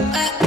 I